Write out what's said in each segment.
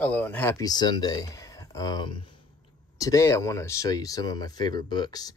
Hello and happy Sunday. Um, today I want to show you some of my favorite books.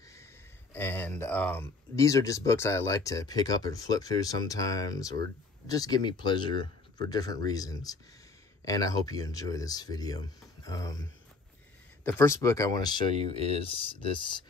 And um, these are just books I like to pick up and flip through sometimes or just give me pleasure for different reasons. And I hope you enjoy this video. Um, the first book I want to show you is this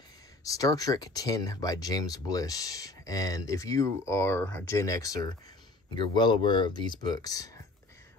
Star Trek 10 by James Blish. And if you are a Gen Xer, you're well aware of these books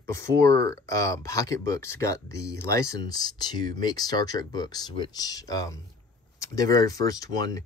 before um, Pocket Books got the license to make Star Trek books, which um, the very first one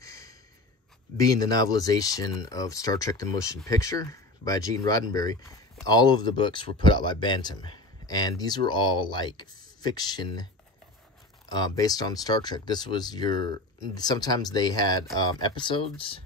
being the novelization of Star Trek The Motion Picture by Gene Roddenberry, all of the books were put out by Bantam. And these were all like fiction uh, based on Star Trek. This was your, sometimes they had um, episodes.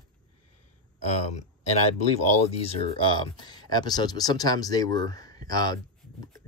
Um, and I believe all of these are um, episodes, but sometimes they were uh,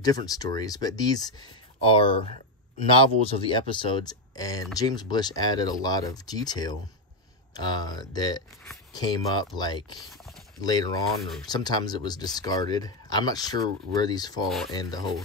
different stories, but these are novels of the episodes, and James Blish added a lot of detail uh, that came up like later on, or sometimes it was discarded. I'm not sure where these fall in the whole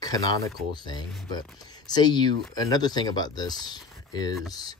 canonical thing, but say you another thing about this is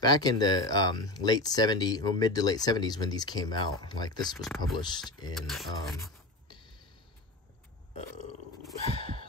back in the um, late 70s or mid to late 70s when these came out like this was published in um,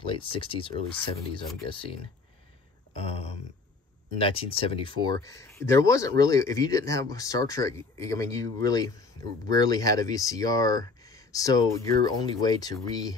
late 60s, early 70s, I'm guessing. Um, 1974. There wasn't really, if you didn't have Star Trek, I mean, you really rarely had a VCR. So your only way to re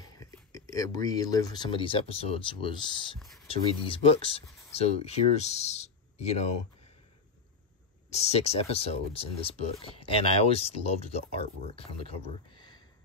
relive some of these episodes was to read these books. So here's, you know, six episodes in this book. And I always loved the artwork on the cover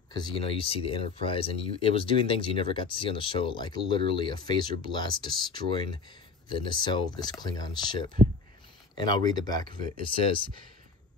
because you know you see the Enterprise and you it was doing things you never got to see on the show, like literally a phaser blast destroying the nacelle of this Klingon ship. And I'll read the back of it. It says,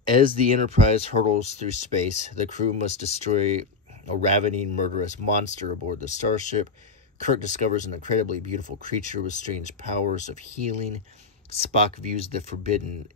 "As the Enterprise hurtles through space, the crew must destroy a ravening, murderous monster aboard the starship." Kirk discovers an incredibly beautiful creature with strange powers of healing. Spock views the forbidden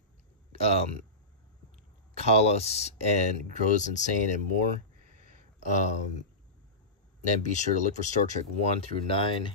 um, Kollos and grows insane and more. Um, and be sure to look for Star Trek 1 through 9.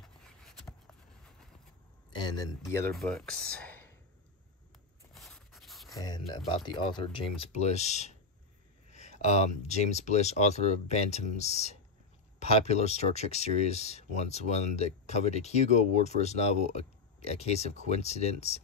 And then the other books. And about the author, James Blish. Um, James Blish, author of Bantam's popular Star Trek series, once won the coveted Hugo Award for his novel, A, A Case of Coincidence.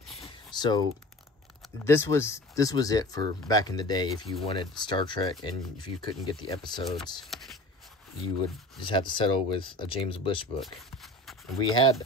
So this was this was it for back in the day. If you wanted Star Trek and if you couldn't get the episodes you would just have to settle with a James Blish book. We had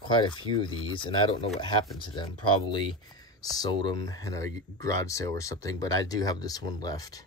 quite a few of these and I don't know what happened to them. Probably sold them in a garage sale or something but I do have this one left.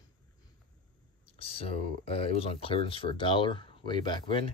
So uh, it was on clearance for a dollar way back when.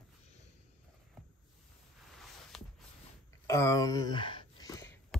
Um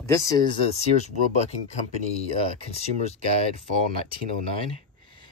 this is a Sears Roebuck and Company uh, Consumer's Guide Fall 1909.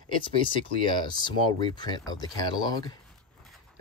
It's basically a small reprint of the catalog.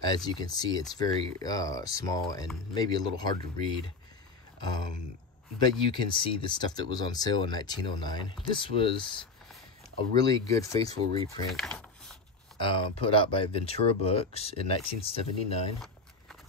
As you can see, it's very uh, small and maybe a little hard to read. Um, but you can see the stuff that was on sale in 1909. This was a really good, faithful reprint uh, put out by Ventura Books in 1979.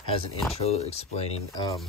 Has an intro explaining... Um,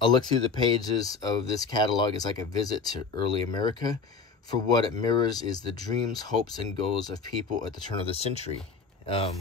a look through the pages of this catalog is like a visit to early America, for what it mirrors is the dreams, hopes, and goals of people at the turn of the century. Um,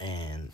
and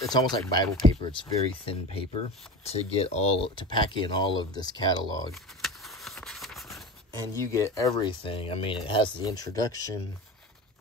it's almost like Bible paper. It's very thin paper to get all, to pack in all of this catalog. And you get everything. I mean, it has the introduction.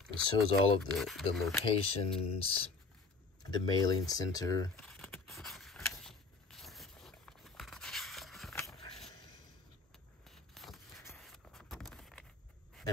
It shows all of the, the locations, the mailing center,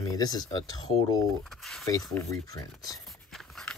mean, this is a total faithful reprint.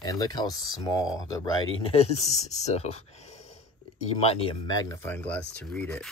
And look how small the writing is. So you might need a magnifying glass to read it.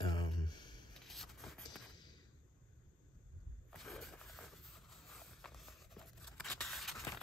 Um,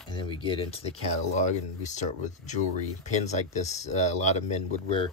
and then we get into the catalog and we start with jewelry. Pins like this, uh, a lot of men would wear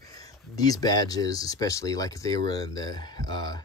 these badges, especially like if they were in the uh,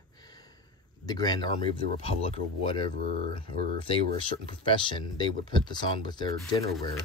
the Grand Army of the Republic or whatever, or if they were a certain profession, they would put this on with their dinnerware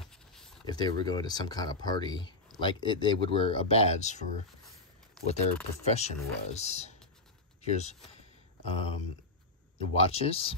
if they were going to some kind of party. Like, it, they would wear a badge for what their profession was. Here's um, watches,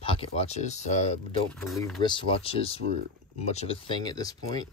pocket watches. Uh, don't believe wristwatches were much of a thing at this point,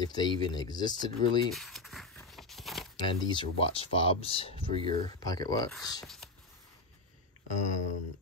if they even existed really. And these are watch fobs for your pocket watch. Um,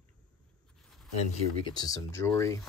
and here we get to some jewelry.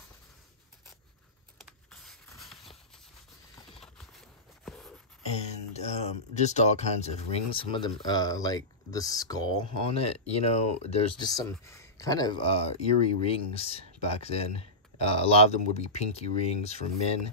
And um, just all kinds of rings. Some of them, uh, like the skull on it. You know, there's just some kind of uh, eerie rings back then. Uh, a lot of them would be pinky rings for men.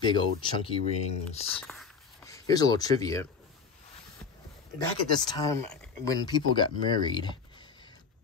Big old chunky rings. Here's a little trivia. Back at this time, when people got married,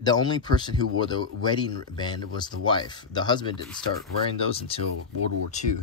the only person who wore the wedding band was the wife. The husband didn't start wearing those until World War II.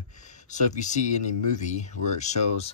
So if you see any movie where it shows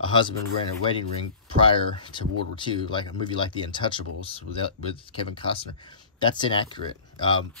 a husband wearing a wedding ring prior to World War II, like a movie like The Untouchables with with Kevin Costner, that's inaccurate. Um,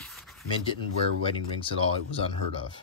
men didn't wear wedding rings at all. It was unheard of.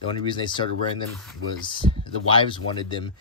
The only reason they started wearing them was the wives wanted them.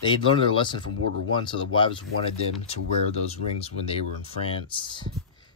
They had learned their lesson from World War One, so the wives wanted them to wear those rings when they were in France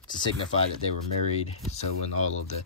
to signify that they were married. So when all of the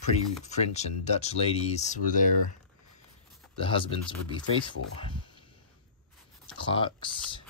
pretty French and Dutch ladies were there, the husbands would be faithful. Clocks.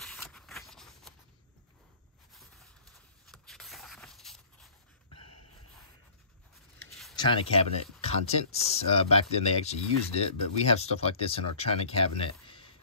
China cabinet contents. Uh, back then they actually used it, but we have stuff like this in our china cabinet.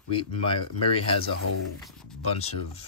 We, my Mary has a whole bunch of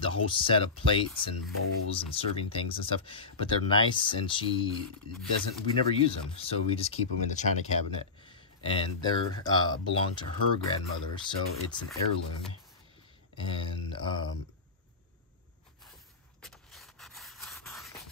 the whole set of plates and bowls and serving things and stuff, but they're nice and she doesn't, we never use them. So we just keep them in the china cabinet and they're uh, belong to her grandmother, so it's an heirloom. And um,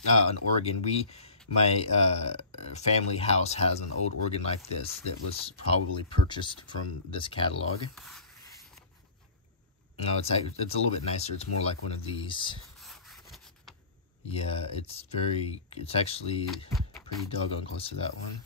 uh, in Oregon, we my uh, family house has an old organ like this that was probably purchased from this catalog. No, it's it's a little bit nicer. It's more like one of these. Yeah, it's very. It's actually pretty doggone close to that one.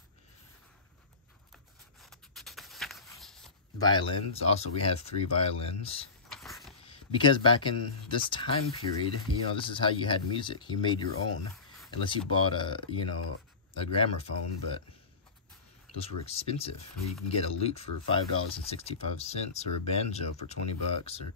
violins. Also, we have three violins. Because back in this time period, you know, this is how you had music. You made your own. Unless you bought a, you know, a gramophone, but those were expensive. You can get a lute for $5.65 or a banjo for 20 bucks or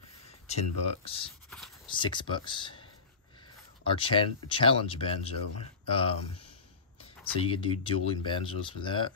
10 bucks, 6 bucks. Our challenge banjo, um, so you could do dueling banjos for that.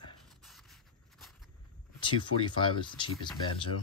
245 is the cheapest banjo.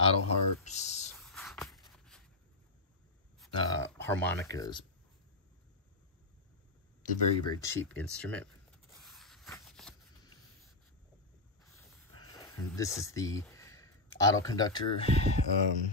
Auto harps. Uh, harmonicas. A very, very cheap instrument. This is the auto conductor um,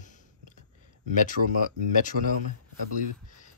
metronome, metronome, I believe.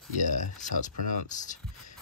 Yeah, that's how it's pronounced.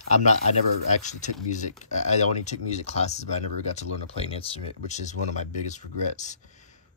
I'm not, I never actually took music. I only took music classes, but I never got to learn to play an instrument, which is one of my biggest regrets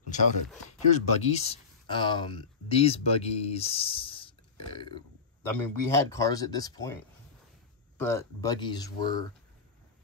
from childhood. Here's buggies. Um, these buggies, uh, I mean, we had cars at this point, but buggies were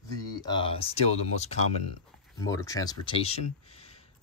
the, uh, still the most common mode of transportation.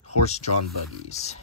Horse-drawn buggies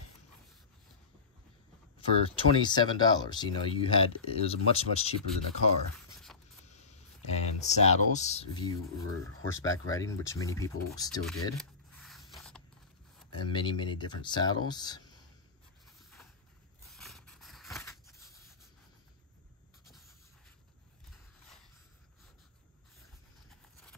for $27. You know, you had, it was much, much cheaper than a car and saddles if you were horseback riding, which many people still did. And many, many different saddles.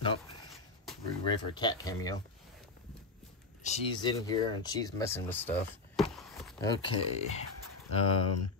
Nope. We're for a cat cameo she's in here and she's messing with stuff. Okay. Um,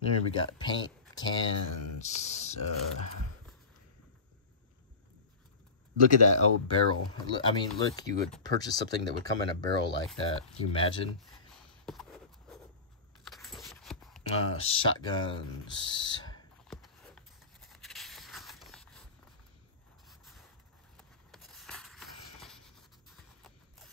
then we got paint cans. Uh, look at that old barrel. I mean, look, you would purchase something that would come in a barrel like that. Can you imagine? Uh, shotguns.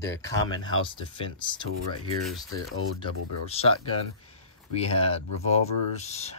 The common house defense tool right here is the old double barrel shotgun. We had revolvers.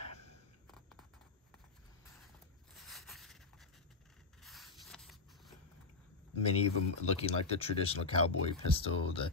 Many of them looking like the traditional cowboy pistol, the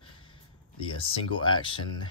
the uh, single action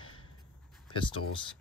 pistols.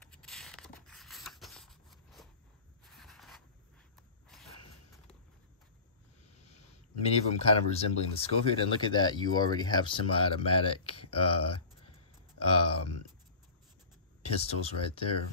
Many of them kind of resembling the Schofield. And look at that, you already have semi-automatic uh, um, pistols right there.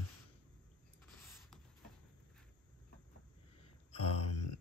Um,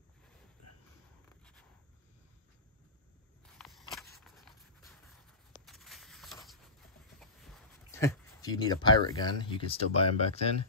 if you need a pirate gun, you can still buy them back then.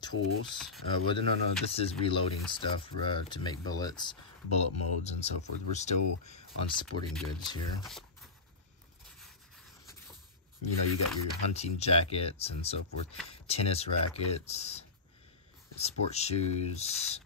Tools. Uh, well, no, no, this is reloading stuff uh, to make bullets, bullet molds, and so forth. We're still on sporting goods here. You know, you got your hunting jackets and so forth, tennis rackets, sports shoes,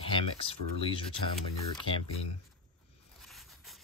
hammocks for leisure time when you're camping,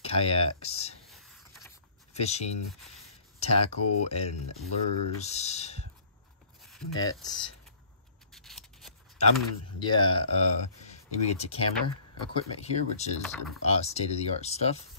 kayaks, fishing, tackle, and lures, nets. I'm, yeah, uh, we get to camera equipment here, which is uh, state-of-the-art stuff.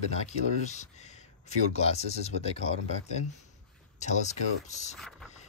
Binoculars, field glasses is what they called them back then. Telescopes,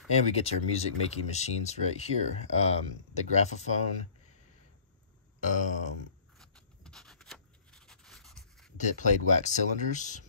and we get to our music making machines right here. Um, the graphophone. Um, that played wax cylinders.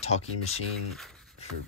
Talking machine for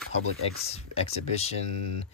public ex exhibition.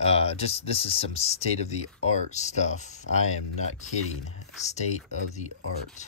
Uh, just this is some state of the art stuff. I am not kidding. State of the art.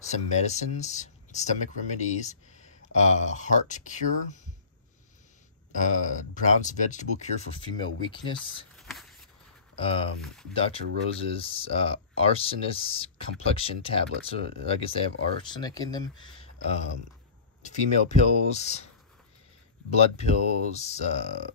Some medicines, stomach remedies, uh, heart cure, uh, Brown's vegetable cure for female weakness, um, Dr. Rose's uh, arsenis complexion tablets. So I guess they have arsenic in them. Um, female pills, blood pills, uh,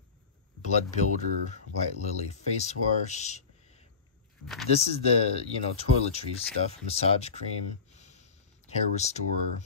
blood builder, white lily face wash. This is the, you know, toiletry stuff, massage cream, hair restorer,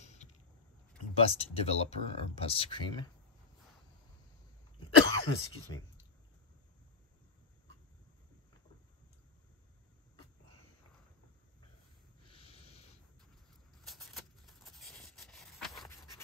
bust developer or bust cream. Excuse me.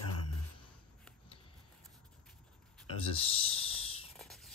Um, this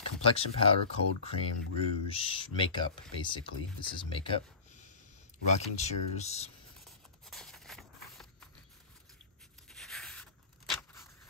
complexion powder, cold cream, rouge, makeup, basically. This is makeup. Rocking chairs.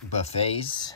Buffets.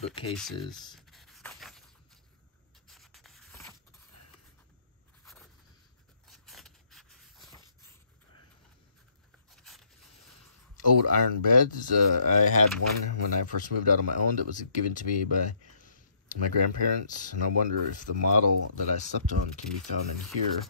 Bookcases. Old iron beds. Uh, I had one when I first moved out on my own that was given to me by my grandparents. And I wonder if the model that I slept on can be found in here.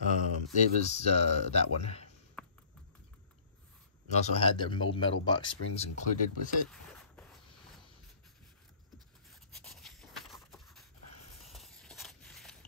Um, it was uh, that one. Also had their mold metal box springs included with it.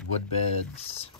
Wood beds,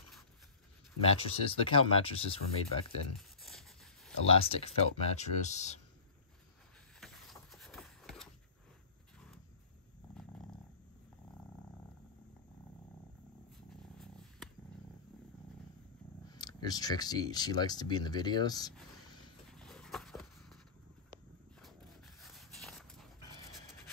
mattresses. Look how mattresses were made back then. Elastic felt mattress. Here's Trixie. She likes to be in the videos.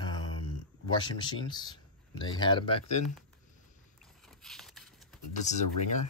Um, washing machines. They had them back then. This is a wringer.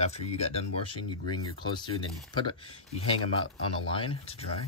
After you got done washing, you'd wring your clothes through, and then you put it, you hang them out on a line to dry.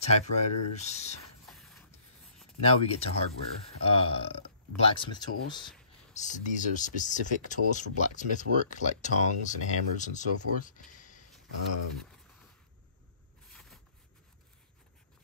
Typewriters. Now we get to hardware. Uh, blacksmith tools. These are specific tools for blacksmith work, like tongs and hammers and so forth. Um,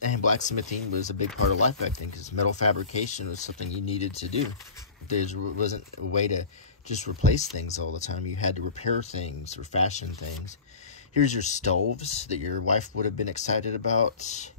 and blacksmithing was a big part of life back then because metal fabrication was something you needed to do. There wasn't a way to just replace things all the time. You had to repair things or fashion things. Here's your stoves that your wife would have been excited about.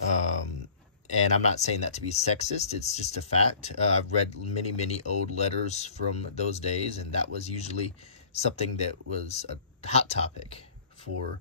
Um, and I'm not saying that to be sexist. It's just a fact. Uh, I've read many, many old letters from those days, and that was usually something that was a hot topic for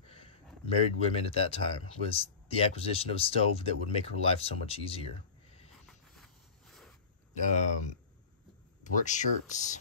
married women at that time was the acquisition of a stove that would make her life so much easier. Um, work shirts,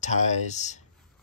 ties,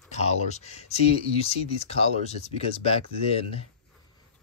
collars. See, you see these collars, it's because back then,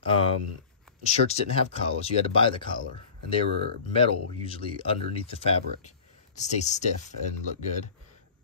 um, shirts didn't have collars. You had to buy the collar. And they were metal, usually underneath the fabric, to stay stiff and look good.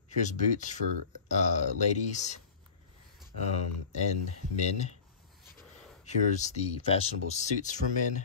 Here's boots for uh, ladies um, and men. Here's the fashionable suits for men.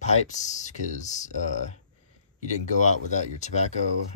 Pipes, because uh, you didn't go out without your tobacco.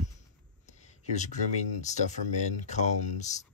Here's grooming stuff for men, combs,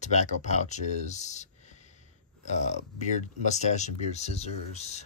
tobacco pouches, uh, beard, mustache and beard scissors,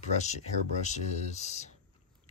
brush, hair brushes,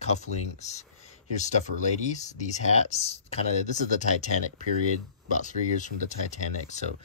cufflinks. Here's stuff for ladies. These hats, kind of, this is the Titanic period, about three years from the Titanic, so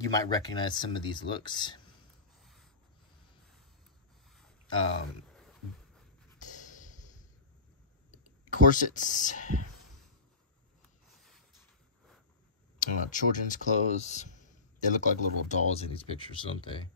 you might recognize some of these looks. Um, corsets, uh, children's clothes. They look like little dolls in these pictures, don't they?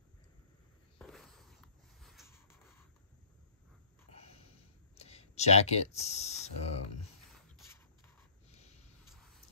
jackets, um,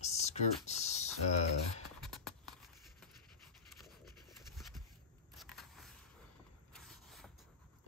skirts, uh,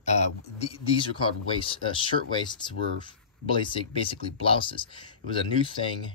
uh, th these are called waist, uh, shirt waists were basic, basically blouses. It was a new thing.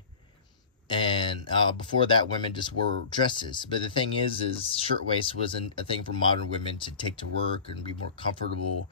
And uh, before that, women just wore dresses. But the thing is, is shirt waist was an, a thing for modern women to take to work and be more comfortable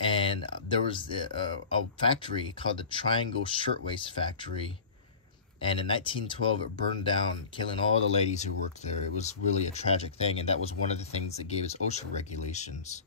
and there was a, a, factory called the Triangle Shirtwaist Factory. And in 1912, it burned down, killing all the ladies who worked there. It was really a tragic thing, and that was one of the things that gave us OSHA regulations.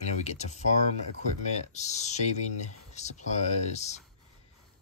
And we get to farm equipment, shaving supplies,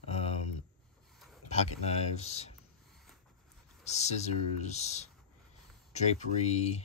um, pocket knives, scissors, drapery,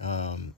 um,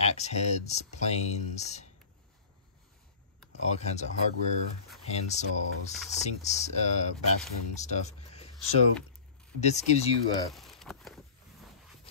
axe heads, planes, all kinds of hardware, hand saws, sinks, uh, bathroom stuff. So this gives you a,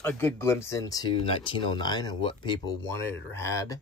a good glimpse into 1909 and what people wanted or had,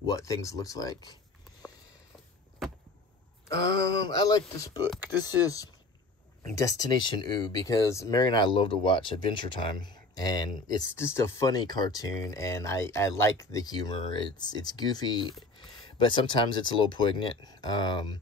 what things looked like. Um, I like this book. This is Destination Ooo because Mary and I love to watch Adventure Time and it's just a funny cartoon and I, I like the humor it's it's goofy but sometimes it's a little poignant um,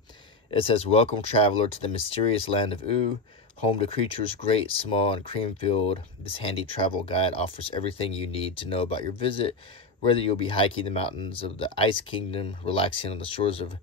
it says welcome traveler to the mysterious land of Ooo home to creatures great small and cream filled this handy travel guide offers everything you need to know about your visit whether you'll be hiking the mountains of the ice kingdom relaxing on the shores of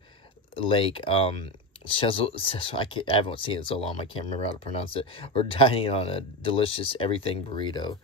lake um, I, can't, I haven't seen it so long, I can't remember how to pronounce it. Or dining on a delicious everything burrito.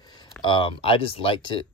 Um, I just liked it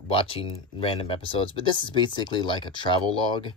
watching random episodes, but this is basically like a travel log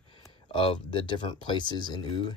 of the different places in Ooo.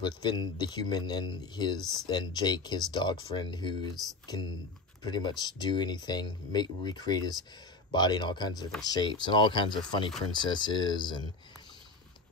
With Finn the human and his and Jake, his dog friend, who's can pretty much do anything, make recreate his body in all kinds of different shapes and all kinds of funny princesses and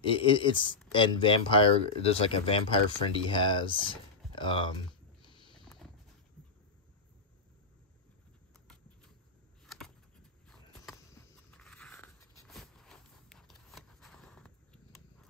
it, it, it's and vampire there's like a vampire friend he has um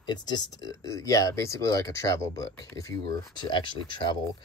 it's just uh, yeah basically like a travel book if you were to actually travel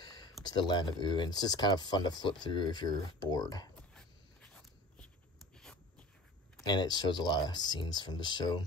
to the land of Ooo and it's just kind of fun to flip through if you're bored and it shows a lot of scenes from the show.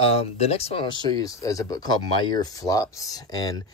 Um, the next one I'll show you is, is, a book called My Year Flops. And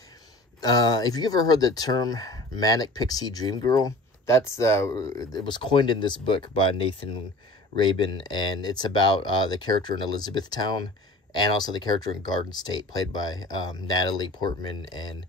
uh, if you ever heard the term Manic Pixie Dream Girl, that's uh, it was coined in this book by Nathan Rabin, and it's about uh, the character in Elizabethtown and also the character in Garden State, played by um, Natalie Portman and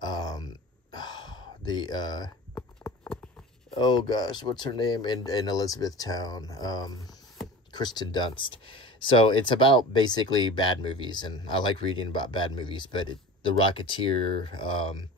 um, the uh, oh gosh, what's her name in in Elizabethtown? Um, Kirsten Dunst. So it's about basically bad movies, and I like reading about bad movies. But it, The Rocketeer, um,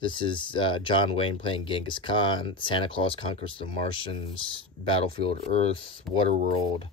this is uh, John Wayne playing Genghis Khan, Santa Claus Conquers the Martians, Battlefield Earth, Waterworld,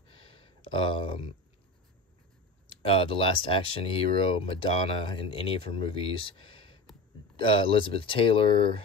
um, uh, The Last Action Hero, Madonna in any of her movies, uh, Elizabeth Taylor,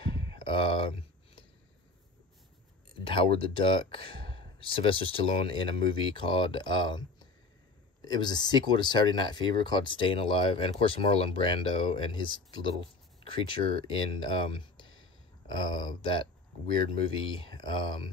um, Howard the Duck, Sylvester Stallone in a movie called, um, it was a sequel to Saturday Night Fever called Staying Alive, and of course Marlon Brando and his little creature in um, uh, that weird movie um,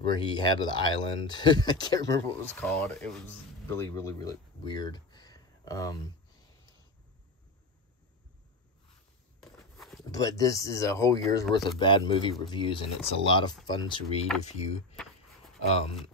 where he had the island. I can't remember what it was called. It was really, really, really weird. Um, but this is a whole year's worth of bad movie reviews, and it's a lot of fun to read if you, um,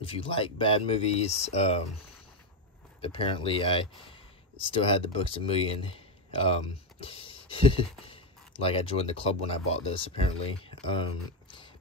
if you like bad movies. Um, apparently, I still had the books a million um, like I joined the club when I bought this, apparently. Um,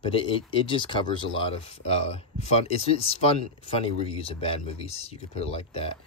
but it, it, it, just covers a lot of uh, fun. It's it's fun, funny reviews of bad movies. You could put it like that.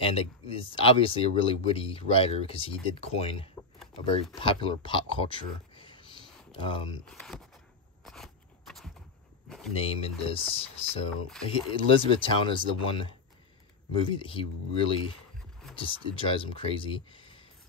And it's obviously a really witty writer because he did coin a very popular pop culture um, name in this. So he, Elizabethtown is the one movie that he really just it drives him crazy.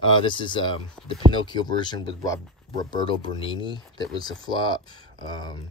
Uh, this is um, the Pinocchio version with Rob, Roberto Benigni that was a flop. Um,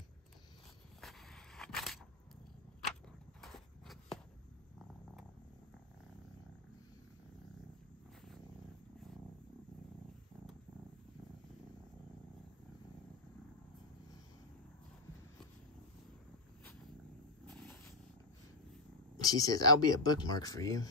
she says, I'll be a bookmark for you.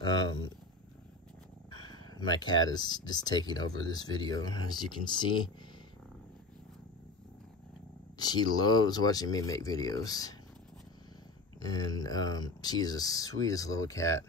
Um, my cat is just taking over this video. As you can see, she loves watching me make videos. And um, she's the sweetest little cat.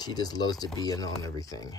She just loves to be in on everything.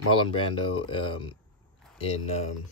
Marlon Brando um, in um,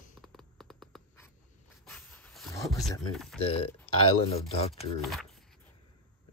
what was that movie? The Island of Doctor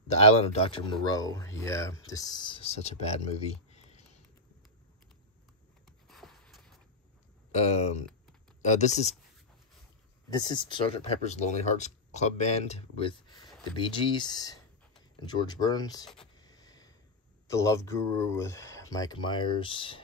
the Island of Dr. Moreau. Yeah, this is such a bad movie. Um, uh, this is this is Sergeant Pepper's Lonely Hearts Club Band with the Bee Gees and George Burns. The Love Guru with Mike Myers.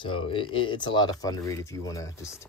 So it, it's a lot of fun to read if you want to just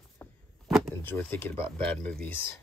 enjoy thinking about bad movies.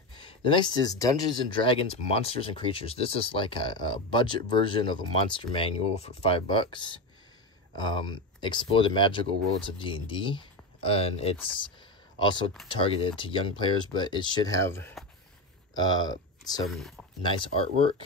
The next is Dungeons and Dragons Monsters and Creatures. This is like a, a budget version of a monster manual for five bucks. Um, explore the magical worlds of D&D. And it's also targeted to young players, but it should have uh, some nice artwork.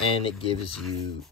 And it gives you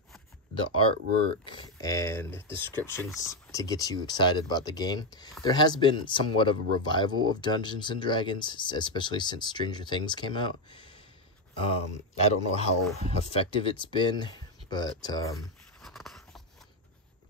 the artwork and descriptions to get you excited about the game. There has been somewhat of a revival of Dungeons and Dragons, especially since Stranger Things came out. Um, I don't know how effective it's been, but um,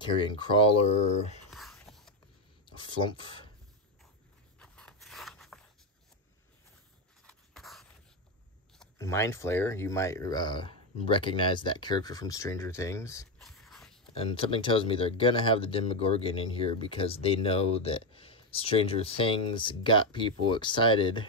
Carrion Crawler, Flumph. Mind Flayer, you might uh, recognize that character from Stranger Things. And something tells me they're going to have the Demogorgon in here because they know that Stranger Things got people excited.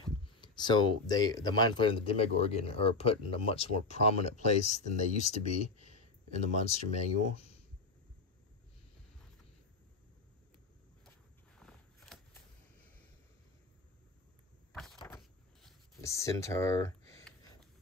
So they, the Mind Flayer and the Demogorgon are put in a much more prominent place than they used to be in the Monster Manual. The Centaur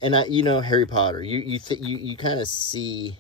and I, you know, Harry Potter. You you th- you you kind of see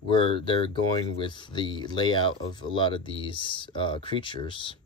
where they're going with the layout of a lot of these uh, creatures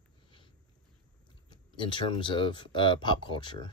in terms of uh, pop culture.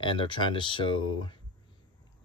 And they're trying to show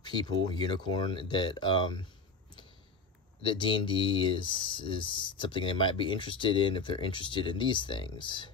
people, Unicorn, that um, that D&D is, is something they might be interested in if they're interested in these things.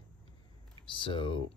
So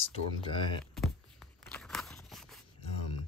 Storm Giant. Um,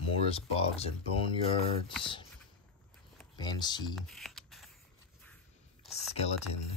Morris Bogs and Boneyards. Banshee. Skeleton.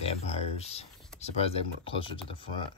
Vampires. Surprised they weren't closer to the front.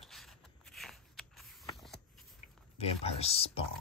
Vampire Spawn.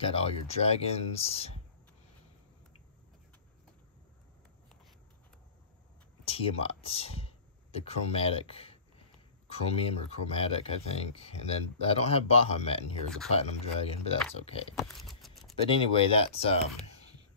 Got all your dragons. Tiamat. The chromatic. Chromium or chromatic, I think. And then I don't have Bahamut in here, the platinum dragon, but that's okay. But anyway, that's um,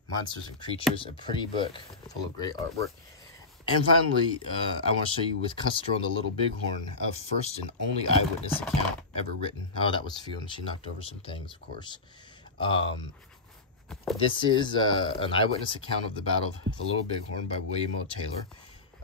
Monsters and Creatures, a pretty book full of great artwork. And finally, uh, I want to show you with Custer on the Little Bighorn, a first and only eyewitness account ever written. Oh, that was Fiona. She knocked over some things, of course. Um, this is uh, an eyewitness account of the Battle of the Little Bighorn by William O. Taylor.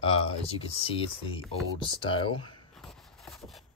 Uh, as you can see, it's the old style.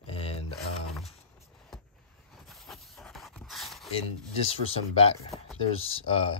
And, um, and just for some back, there's uh,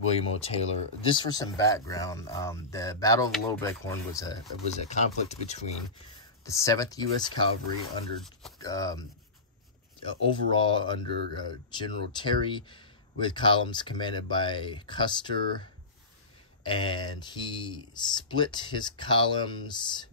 William O. Taylor. Just for some background, um, the Battle of the Little Bighorn was a was a conflict between the 7th U.S. Cavalry under um, overall under uh, General Terry with columns commanded by Custer. And he split his columns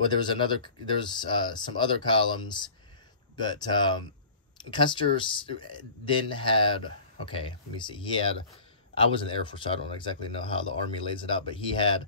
well there was another there's uh, some other columns but um, Custer then had okay let me see he had I was in the Air Force so I don't exactly know how the Army lays it out but he had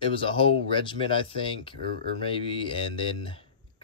it was a whole regiment I think or, or maybe and then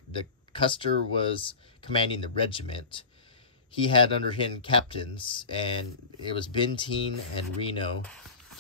the Custer was commanding the regiment. He had under him captains, and it was Benteen and Reno.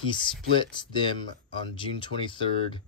He split them on June 23rd,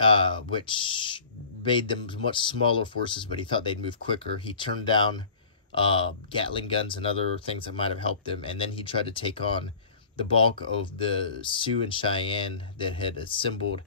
uh, which made them much smaller forces, but he thought they'd move quicker. He turned down uh, Gatling guns and other things that might have helped them, and then he tried to take on the bulk of the Sioux and Cheyenne that had assembled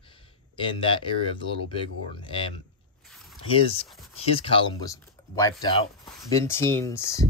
in that area of the Little Bighorn, and his his column was wiped out. Benteen's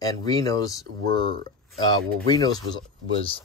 and Reno's were uh, well Reno's was was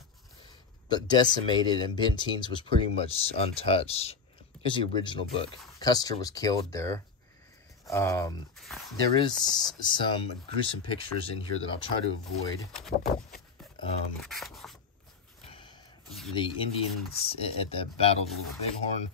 decimated and Benteen's was pretty much untouched. Here's the original book. Custer was killed there. Um, there is some gruesome pictures in here that I'll try to avoid. Um, the Indians at the Battle of the Little Bighorn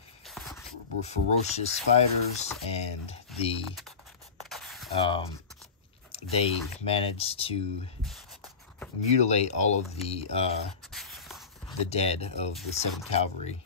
were ferocious fighters, and the um, they managed to mutilate all of the uh, the dead of the Seventh Cavalry.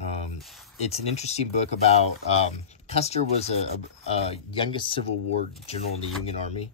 Um, it's an interesting book about um, Custer was a, a, a, youngest Civil War general in the Union Army.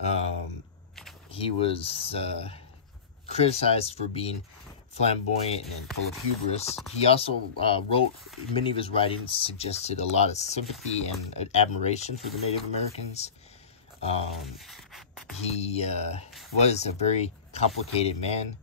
Um, he was uh, criticized for being flamboyant and full of hubris. He also uh, wrote, many of his writings suggested a lot of sympathy and admiration for the Native Americans. Um, he uh, was a very complicated man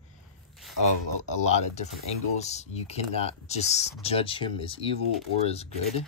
of a, a, lot of different angles. You cannot just judge him as evil or as good.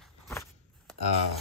Um,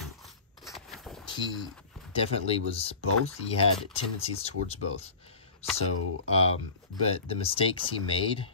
he definitely was both. He had tendencies towards both. So, um, but the mistakes he made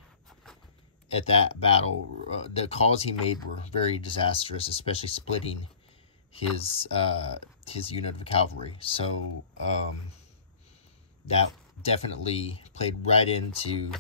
at that battle, uh, the calls he made were very disastrous, especially splitting his uh, his unit of cavalry. So um, that definitely played right into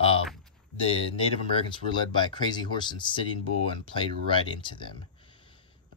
Um, the Native Americans were led by a crazy horse and sitting bull and played right into them.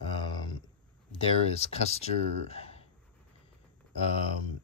Um, there is Custer. Um,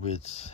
with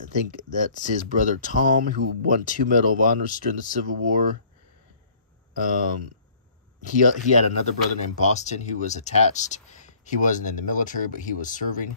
I think that's his brother Tom, who won two Medal of Honors during the Civil War. Um, he he had another brother named Boston who was attached. He wasn't in the military, but he was serving.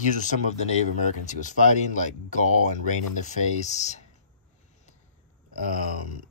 These are some of the Native Americans he was fighting, like Gall and Rain in the Face. Um,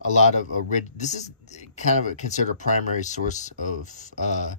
a lot of a this is kind of a, considered a primary source of uh,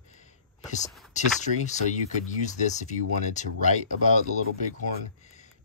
his, history. So you could use this if you wanted to write about the Little Bighorn,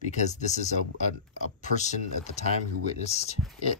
because this is a, a, a person at the time who witnessed it.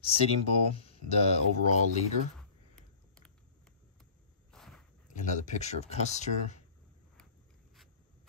Sitting Bull, the overall leader. Another picture of Custer.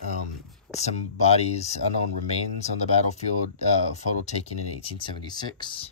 Um, some bodies, unknown remains on the battlefield, uh, photo taken in 1876.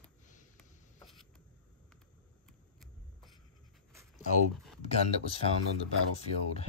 old gun that was found on the battlefield.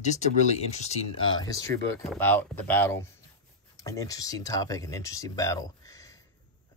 Just a really interesting uh, history book about the battle. An interesting topic, an interesting battle.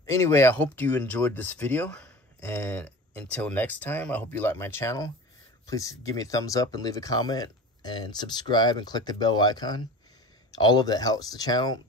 Anyway, I hope you enjoyed this video. And until next time, I hope you like my channel. Please give me a thumbs up and leave a comment. And subscribe and click the bell icon. All of that helps the channel.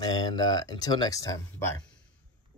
And uh, until next time, bye.